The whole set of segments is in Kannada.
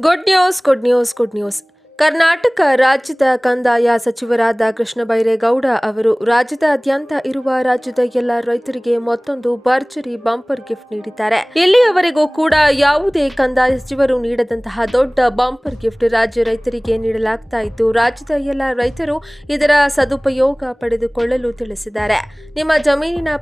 Good news good news good news Karnataka ರಾಜ್ಯದ ಕಂದಾಯ ಸಚಿವರಾದ ಕೃಷ್ಣ ಬೈರೇಗೌಡ ಅವರು ರಾಜ್ಯದಾದ್ಯಂತ ಇರುವ ರಾಜ್ಯದ ಎಲ್ಲ ರೈತರಿಗೆ ಮತ್ತೊಂದು ಭರ್ಜರಿ ಬಂಪರ್ ಗಿಫ್ಟ್ ನೀಡಿದ್ದಾರೆ. ಇಲ್ಲಿಯವರೆಗೂ ಕೂಡ ಯಾವುದೇ ಕಂದಾಯ ಸಚಿವರು ನೀಡದಂತಹ ದೊಡ್ಡ ಬಂಪರ್ ಗಿಫ್ಟ್ ರಾಜ್ಯ ರೈತರಿಗೆ ನೀಡಲಾಗ್ತಾ ಇದ್ದು, ರಾಜ್ಯದ ಎಲ್ಲ ರೈತರು ಇದರ ಸದುಪಯೋಗ ಪಡೆದುಕೊಳ್ಳಲು ತಿಳಿಸಿದ್ದಾರೆ. ನಿಮ್ಮ ಜಮೀನಿನ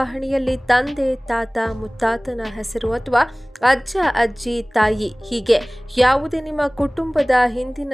ಪಹಣಿಯಲ್ಲಿ ತಂದೆ, ತಾತ, ಮುತ್ತಾತನ ಹೆಸರು ಅಥವಾ ಅಜ್ಜ, ಅಜ್ಜಿ, ತಾಯಿ ಹೀಗೆ ಯಾವುದೇ ನಿಮ್ಮ ಕುಟುಂಬದ ಹಿಂದಿನ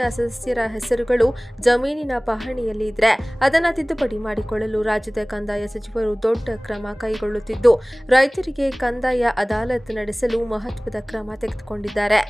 ಸದಸ್ಯರ ಹೆಸರುಗಳು ಜಮೀನಿನ ಪಹಣಿಯಲ್ಲಿ ಇದ್ರೆ ಅದನ್ನ ತಿದ್ದುಪಡಿ ಮಾಡಿಕೊಳ್ಳಲು ರಾಜ್ಯದ ಕಂದಾಯ ಸಚಿವರು ದೊಡ್ಡ ಕ್ರಮ ಕೈಗೊಳ್ಳುತ್ತಿದ್ದು, ರೈತರಿಗೆ ಕಂದಾಯ ಅದಾಲತ್ ನಡೆಸಲು ಮಹತ್ವದ ಕ್ರಮ ತೆಗೆದುಕೊಂಡಿದ್ದಾರೆ.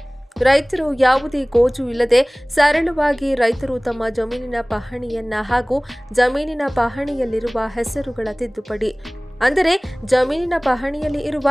ರೈತರು ಯಾವುದೇ ಗೋಜು ಇಲ್ಲದೆ ಸರಳವಾಗಿ ರೈತರು ತಮ್ಮ ಜಮೀನಿನ ಪಹಣಿಯನ್ನ ಹಾಗೂ ಜಮೀನಿನ ಪಹಣಿಯಲ್ಲಿರುವ ಹೆಸರುಗಳ ತಿದ್ದುಪಡಿ ಅಂದರೆ ಜಮೀನಿನ ಪಹಣಿಯಲ್ಲಿ ಇರುವ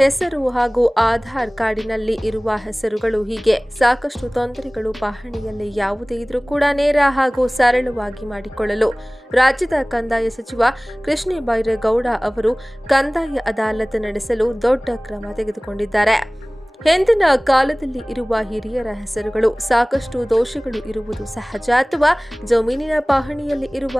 ಹೆಸರು ಹಾಗೂ ಆಧಾರ್ ಕಾರ್ಡಿನಲ್ಲಿ ಇರುವ ಹೆಸರುಗಳು ಹೀಗೆ ಸಾಕಷ್ಟು ತೊಂದರೆಗಳು ಪಹಣಿಯಲ್ಲಿ ಯಾವುದೇ ಇದ್ರೂ ಕೂಡ ನೇರ ಹಾಗೂ ಸರಳವಾಗಿ ಮಾಡಿಕೊಳ್ಳಲು ರಾಜ್ಯದ ಕಂದಾಯ ಸಚಿವ ಕೃಷ್ಣ ಬೈರೇಗೌಡ ಅವರು ಕಂದಾಯ ಅದಾಲತ್ ನಡೆಸಲು ದೊಡ್ಡ ಕ್ರಮ ತೆಗೆದುಕೊಂಡಿದ್ದಾರೆ. ಹಿಂದಿನ ಕಾಲದಲ್ಲಿ ಇರುವ ಹಿರಿಯರ ಹೆಸರುಗಳು ಸಾಕಷ್ಟು ದೋಷಗಳು ಇರುವುದು ಸಹಜ. ಅಥವಾ ಜಮೀನಿನ ಪಹಣಿಯಲ್ಲಿ ಇರುವ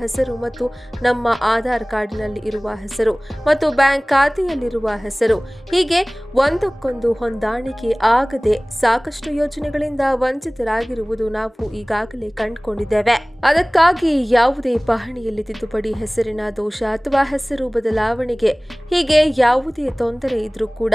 ಹೆಸರು ಮತ್ತು ನಮ್ಮ ಆಧಾರ್ ಕಾರ್ಡ್ನಲ್ಲಿ ಇರುವ ಹೆಸರು ಮತ್ತು ಬ್ಯಾಂಕ್ ಖಾತೆಯಲ್ಲಿರುವ ಹೆಸರು. ಹೀಗೆ ಒಂದಕ್ಕೊಂದು ಹೊಂದಾಣಿಕೆ ಆಗದೆ ಸಾಕಷ್ಟು ಯೋಜನೆಗಳಿಂದ ವಂಚಿತರಾಗಿರುವುದು ನಾವು ಈಗಾಗಲೇ ಕಂಡುಕೊಂಡಿದ್ದೇವೆ. ಅದಕ್ಕಾಗಿ ಯಾವುದೇ ಪಹಣಿಯಲ್ಲಿ ತಿದ್ದುಪಡಿ ಹೆಸರಿನ ದೋಷ ಅಥವಾ ಹೆಸರು ಬದಲಾವಣೆಗೆ ಹೀಗೆ ಯಾವುದೇ ತೊಂದರೆ ಇದ್ರೂ ಕೂಡ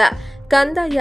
ಕಂದಾಯ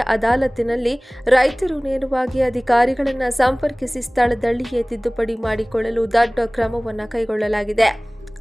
ಅದಾಲತಿನಲ್ಲಿ ರೈತರು ನೇರವಾಗಿ ಅಧಿಕಾರಿಗಳನ್ನು ಸಂಪರ್ಕಿಸಿ ಸ್ಥಳದಲ್ಲಿಯೇ ತಿದ್ದುಪಡಿ ಮಾಡಿಕೊಳ್ಳಲು ದೊಡ್ಡ ಕ್ರಮವನ್ನು ಕೈಗೊಳ್ಳಲಾಗಿದೆ.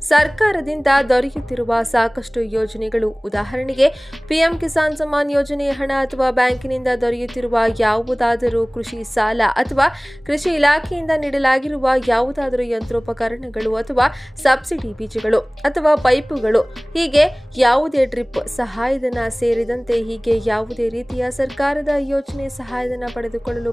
ಸರ್ಕಾರದಿಂದ ದೊರೆಯುತ್ತಿರುವ ಸಾಕಷ್ಟು ಯೋಜನೆಗಳು. ಉದಾಹರಣೆಗೆ, ಪಿಎಂ ಕಿಸಾನ್ ಸಮ್ಮಾನ್ ಯೋಜನೆ ಹಣ ಅಥವಾ ಬ್ಯಾಂಕಿನಿಂದ ದೊರೆಯುತ್ತಿರುವ ಯಾವುದಾದರೂ ಕೃಷಿ ಸಾಲ ಅಥವಾ ಕೃಷಿ ಇಲಾಖೆಯಿಂದ ನೀಡಲಾಗಿರುವ ಯಾವುದಾದರೂ ಯಂತ್ರೋಪಕರಣಗಳು ಅಥವಾ ಸಬ್ಸಿಡಿ ಬೀಜಗಳು ಅಥವಾ ಪೈಪುಗಳು. ಹೀಗೆ ಯಾವುದೇ ಡ್ರಿಪ್ ಸಹಾಯಧನ ಸೇರಿದಂತೆ ಹೀಗೆ ಯಾವುದೇ ರೀತಿಯ ಸರ್ಕಾರದ ಯೋಜನೆ ಸಹಾಯಧನ ಪಡೆದುಕೊಳ್ಳಲು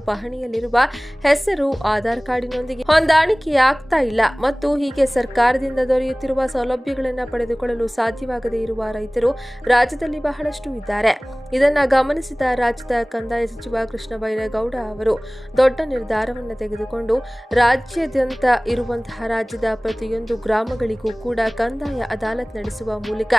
ಪಹಣಿಯಲ್ಲಿರುವ ಹೆಸರು, ಆಧಾರ್ ಕಾರ್ಡಿನೊಂದಿಗೆ ಹೊಂದಾಣಿಕೆಯಾಗ್ತಾ ಇಲ್ಲ. ಮತ್ತು ಹೀಗೆ ಸರ್ಕಾರದಿಂದ ದೊರೆಯುತ್ತಿರುವ ಸೌಲಭ್ಯಗಳನ್ನು ಪಡೆದುಕೊಳ್ಳಲು ಸಾಧ್ಯವಾಗದೇ ಇರುವ ರೈತರು ರಾಜ್ಯದಲ್ಲಿ ಬಹಳಷ್ಟು ಇದ್ದಾರೆ. ಇದನ್ನು ಗಮನಿಸಿದ ರಾಜ್ಯದ ಕಂದಾಯ ಸಚಿವ ಕೃಷ್ಣ ಬೈರೇಗೌಡ ಅವರು ದೊಡ್ಡ ನಿರ್ಧಾರವನ್ನು ತೆಗೆದುಕೊಂಡು ರಾಜ್ಯಾದ್ಯಂತ ಇರುವಂತಹ ರಾಜ್ಯದ ಪ್ರತಿಯೊಂದು ಗ್ರಾಮಗಳಿಗೂ ಕೂಡ ಕಂದಾಯ ಅದಾಲತ್ ನಡೆಸುವ ಮೂಲಕ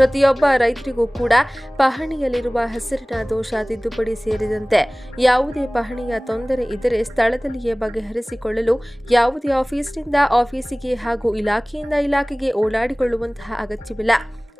ಪ್ರತಿಯೊಬ್ಬ ರೈತರಿಗೂ ಕೂಡ ಪಹಣಿಯಲ್ಲಿರುವ ಹೆಸರಿನ ದೋಷ ತಿದ್ದುಪಡಿ ಸೇರಿದಂತೆ ಯಾವುದೇ ಪಹಣಿಯ ತೊಂದರೆ ಇದ್ದರೆ ಸ್ಥಳದಲ್ಲಿಯೇ ಬಗೆಹರಿಸಿಕೊಳ್ಳಲು ಯಾವುದೇ ಆಫೀಸ್ನಿಂದ ಆಫೀಸಿಗೆ ಹಾಗೂ ಇಲಾಖೆಯಿಂದ ಇಲಾಖೆಗೆ ಓಡಾಡಿಕೊಳ್ಳುವಂತಹ ಅಗತ್ಯವಿಲ್ಲ.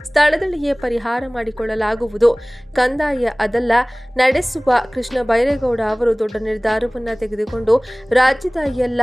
ಸ್ಥಳದಲ್ಲಿಯೇ ಪರಿಹಾರ ಮಾಡಿಕೊಳ್ಳಲಾಗುವುದು. ಕಂದಾಯ ಅದಲ್ಲ. ನಡೆಸುವ ಕೃಷ್ಣ ಬೈರೇಗೌಡ ಅವರು ದೊಡ್ಡ ನಿರ್ಧಾರವನ್ನು ತೆಗೆದುಕೊಂಡು ರಾಜ್ಯದ ಎಲ್ಲ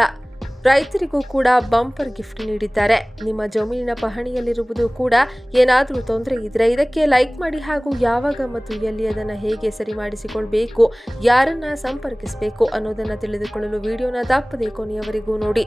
ರೈತರಿಗೂ ಕೂಡ ಬಂಪರ್ ಗಿಫ್ಟ್ ನೀಡಿದ್ದಾರೆ. ನಿಮ್ಮ ಜಮೀನಿನ ಪಹಣಿಯಲ್ಲಿರುವುದು ಕೂಡ ಏನಾದರೂ ತೊಂದರೆ ಇದ್ರೆ ಇದಕ್ಕೆ ಲೈಕ್ ಮಾಡಿ ಹಾಗೂ ಯಾವಾಗ ಮತ್ತು ಎಲ್ಲಿ ಅದನ್ನು ಹೇಗೆ ಸರಿ ಮಾಡಿಸಿಕೊಳ್ಬೇಕು, ಯಾರನ್ನ ಸಂಪರ್ಕಿಸಬೇಕು ಅನ್ನೋದನ್ನು ತಿಳಿದುಕೊಳ್ಳಲು ವಿಡಿಯೋನ ತಪ್ಪದೆ ಕೊನೆಯವರೆಗೂ ನೋಡಿ.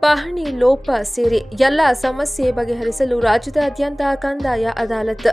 ಪಹಣಿ, ಲೋಪ ಸೇರಿ ಎಲ್ಲ ಸಮಸ್ಯೆ ಬಗೆಹರಿಸಲು ರಾಜ್ಯದಾದ್ಯಂತ ಕಂದಾಯ ಅದಾಲತ್.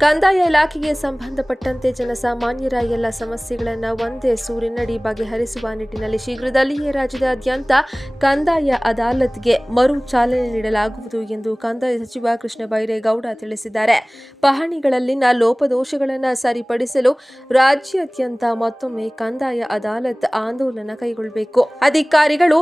ಕಂದಾಯ ಇಲಾಖೆಗೆ ಸಂಬಂಧಪಟ್ಟಂತೆ ಜನಸಾಮಾನ್ಯರ ಎಲ್ಲ ಸಮಸ್ಯೆಗಳನ್ನು ಒಂದೇ ಸೂರಿನಡಿ ಬಗೆಹರಿಸುವ ನಿಟ್ಟಿನಲ್ಲಿ ಶೀಘ್ರದಲ್ಲಿಯೇ ರಾಜ್ಯದಾದ್ಯಂತ ಕಂದಾಯ ಅದಾಲತ್ಗೆ ಮರು ಚಾಲನೆ ನೀಡಲಾಗುವುದು ಎಂದು ಕಂದಾಯ ಸಚಿವ ಕೃಷ್ಣ ಬೈರೇಗೌಡ ತಿಳಿಸಿದ್ದಾರೆ. ಪಹಣಿಗಳಲ್ಲಿನ ಲೋಪದೋಷಗಳನ್ನು ಸರಿಪಡಿಸಲು ರಾಜ್ಯಾದ್ಯಂತ ಮತ್ತೊಮ್ಮೆ ಕಂದಾಯ ಅದಾಲತ್ ಆಂದೋಲನ ಕೈಗೊಳ್ಳಬೇಕು. ಅಧಿಕಾರಿಗಳು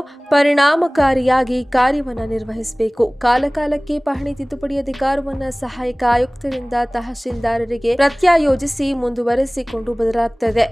ಪರಿಣಾಮಕಾರಿಯಾಗಿ ಕಾರ್ಯವನ್ನು ನಿರ್ವಹಿಸಬೇಕು. ಕಾಲಕಾಲಕ್ಕೆ ಪಹಣಿ ತಿದ್ದುಪಡಿ ಅಧಿಕಾರವನ್ನು ಸಹಾಯಕ ಆಯುಕ್ತರಿಂದ ತಹಶೀಲ್ದಾರರಿಗೆ ಪ್ರತ್ಯಾಯೋಜಿಸಿ ಮುಂದುವರೆಸಿಕೊಂಡು ಬದಲಾಗುತ್ತದೆ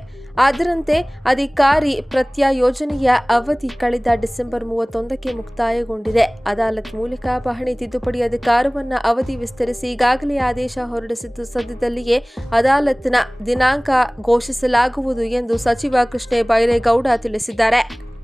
ಅದರಂತೆ ಅಧಿಕಾರಿ ಪ್ರತ್ಯಾಯೋಜನೆಯ ಅವಧಿ ಕಳೆದ ಡಿಸೆಂಬರ್ ಮೂವತ್ತೊಂದಕ್ಕೆ ಮುಕ್ತಾಯಗೊಂಡಿದೆ. ಅದಾಲತ್ ಮೂಲಕ ಪಹಣಿ ತಿದ್ದುಪಡಿ ಅಧಿಕಾರವನ್ನು ಅವಧಿ ವಿಸ್ತರಿಸಿ ಈಗಾಗಲೇ ಆದೇಶ ಹೊರಡಿಸಿದ್ದು ಸದ್ಯದಲ್ಲಿಯೇ ಅದಾಲತ್ನ ದಿನಾಂಕ ಘೋಷಿಸಲಾಗುವುದು ಎಂದು ಸಚಿವ ಕೃಷ್ಣೇ ಬೈರೇಗೌಡ ತಿಳಿಸಿದ್ದಾರೆ.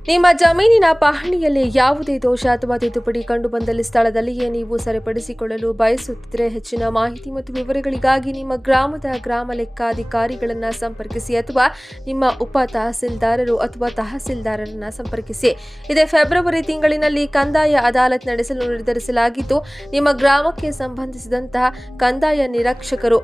ನಿಮ್ಮ ಜಮೀನಿನ ಪಹಣಿಯಲ್ಲಿ ಯಾವುದೇ ದೋಷ ಅಥವಾ ತಿದ್ದುಪಡಿ ಕಂಡುಬಂದಲ್ಲಿ ಸ್ಥಳದಲ್ಲಿಯೇ ನೀವು ಸರಿಪಡಿಸಿಕೊಳ್ಳಲು ಬಯಸುತ್ತಿದ್ದರೆ ಹೆಚ್ಚಿನ ಮಾಹಿತಿ ಮತ್ತು ವಿವರಗಳಿಗಾಗಿ ನಿಮ್ಮ ಗ್ರಾಮದ ಗ್ರಾಮ ಲೆಕ್ಕಾಧಿಕಾರಿಗಳನ್ನು ಸಂಪರ್ಕಿಸಿ ಅಥವಾ ನಿಮ್ಮ ಉಪ ತಹಸೀಲ್ದಾರರು ಅಥವಾ ತಹಸೀಲ್ದಾರರನ್ನು ಸಂಪರ್ಕಿಸಿ. ಇದೇ ಫೆಬ್ರವರಿ ತಿಂಗಳಿನಲ್ಲಿ ಕಂದಾಯ ಅದಾಲತ್ ನಡೆಸಲು ನಿರ್ಧರಿಸಲಾಗಿದ್ದು, ನಿಮ್ಮ ಗ್ರಾಮಕ್ಕೆ ಸಂಬಂಧಿಸಿದಂತಹ ಕಂದಾಯ ನಿರೀಕ್ಷಕರು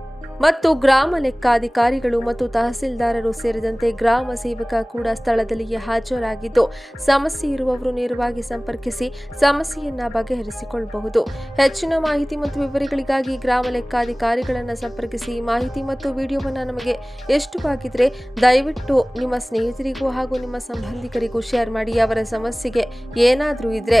ಮತ್ತು ಗ್ರಾಮ ಲೆಕ್ಕಾಧಿಕಾರಿಗಳು ಮತ್ತು ತಹಸೀಲ್ದಾರರು ಸೇರಿದಂತೆ ಗ್ರಾಮ ಸೇವಕ ಕೂಡ ಸ್ಥಳದಲ್ಲಿಯೇ ಹಾಜರಾಗಿದ್ದು, ಸಮಸ್ಯೆ ಇರುವವರು ನೇರವಾಗಿ ಸಂಪರ್ಕಿಸಿ ಸಮಸ್ಯೆಯನ್ನ ಬಗೆಹರಿಸಿಕೊಳ್ಳಬಹುದು. ಹೆಚ್ಚಿನ ಮಾಹಿತಿ ಮತ್ತು ವಿವರಗಳಿಗಾಗಿ ಗ್ರಾಮ ಲೆಕ್ಕಾಧಿಕಾರಿಗಳನ್ನು ಸಂಪರ್ಕಿಸಿ ಮಾಹಿತಿ ಮತ್ತು ವಿಡಿಯೋವನ್ನು ನಮಗೆ ಇಷ್ಟವಾಗಿದ್ರೆ ದಯವಿಟ್ಟು ನಿಮ್ಮ ಸ್ನೇಹಿತರಿಗೂ ಹಾಗೂ ನಿಮ್ಮ ಸಂಬಂಧಿಕರಿಗೂ ಶೇರ್ ಮಾಡಿ, ಅವರ ಸಮಸ್ಯೆಗೆ ಏನಾದರೂ ಇದ್ರೆ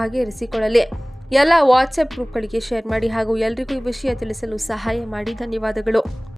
ಬಗೆಹರಿಸಿಕೊಳ್ಳಲಿ. ಎಲ್ಲ ವಾಟ್ಸಪ್ ಗ್ರೂಪ್ಗಳಿಗೆ ಶೇರ್ ಮಾಡಿ ಹಾಗೂ ಎಲ್ರಿಗೂ ಈ ವಿಷಯ ತಿಳಿಸಲು ಸಹಾಯ ಮಾಡಿ. ಧನ್ಯವಾದಗಳು.